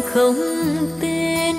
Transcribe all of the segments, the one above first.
không tên,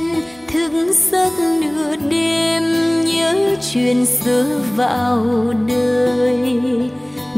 thức giấc nửa đêm nhớ chuyện xưa vào đời.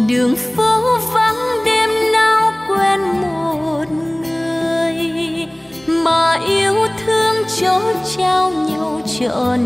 Đường phố vắng đêm nao quen một người, mà yêu thương chó trao nhau trọn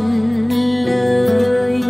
lời.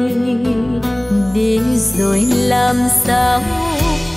Để rồi làm sao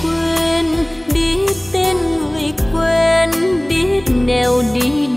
quên, biết tên người quen, biết nẻo đi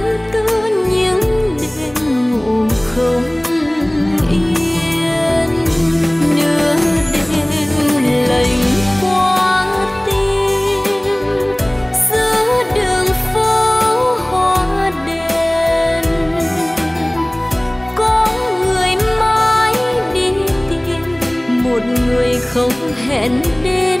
người không hẹn đến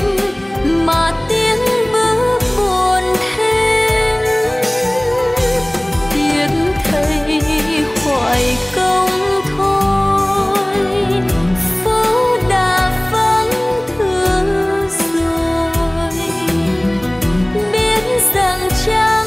mà tiếng bước buồn thêm. Tiếng thầy hoài công thôi, phố đã vắng thưa rồi. Biết rằng chẳng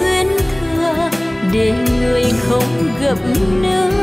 duyên thừa để người không gặp nữa.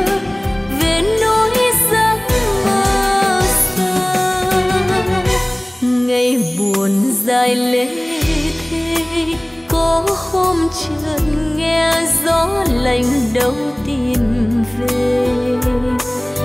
Chợt nghe gió lạnh đâu tìm về.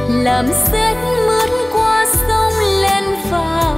Làm rét mướt qua sông lên vào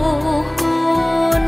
hôn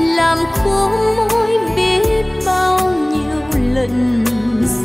làm khô môi biết bao nhiêu lần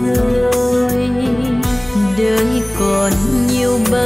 rồi. Đời còn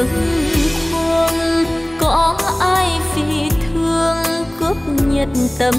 bâng khuâng có ai vì thương cướp nhật tâm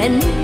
không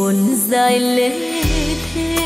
buồn dài lê thế.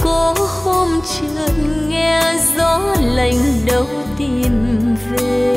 Có hôm chợt nghe gió lạnh đâu tìm về.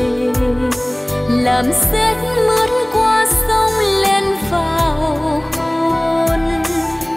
Làm rét mướt qua sông lên vào hôn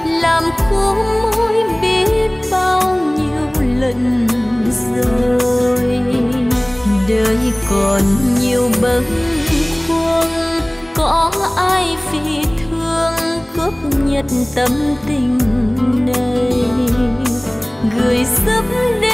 làm khô môi biết bao nhiêu lần rồi. Đời còn nhiều bâng khuâng, có ai vì góp cướp tâm tình này. Gửi sắp đến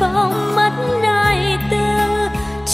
phóng mắt nai tư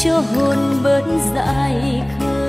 cho hồn bớt dài khờ.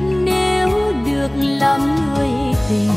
Nếu được làm người tình,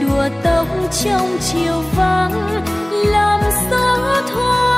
đùa tóc trong chiều vắng, làm sao thôi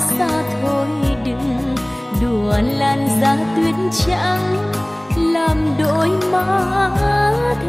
xa thôi đừng đùa lan ra tuyết trắng làm đôi má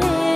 thề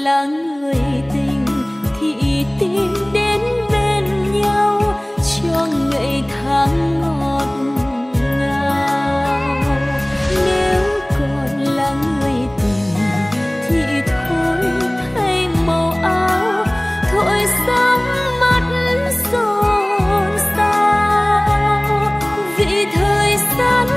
là người tình thì tim đến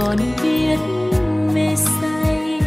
còn biết mê say.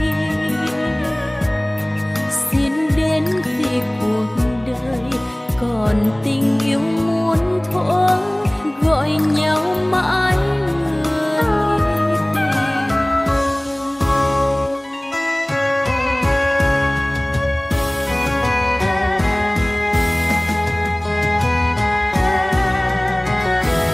Xin đến khi cuộc đời còn tình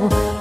now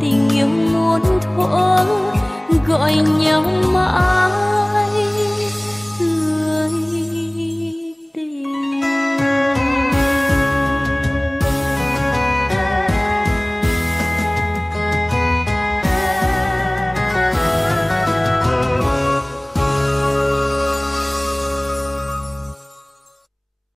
tình yêu muôn thuở gọi nhau mãi.